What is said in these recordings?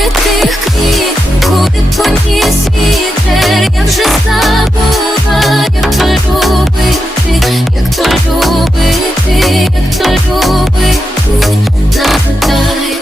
Квіт, куди поніс вітер, я вже забула, як то любити, як то любити, як то любити, нагадай,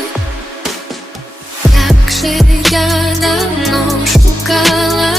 як же я давно шукала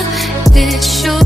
те, що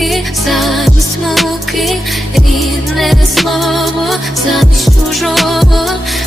руки замість муки, рідне слово замість чужого.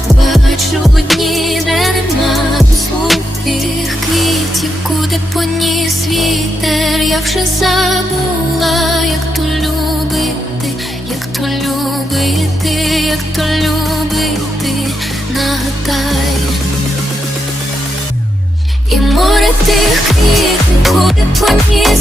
Бачу дні, де нема слухих квітів, куди поніс вітер. Я вже забула, як то любити, як то любити, як то любити, нагадай. І море тих квітів, куди поніс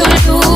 solo tú.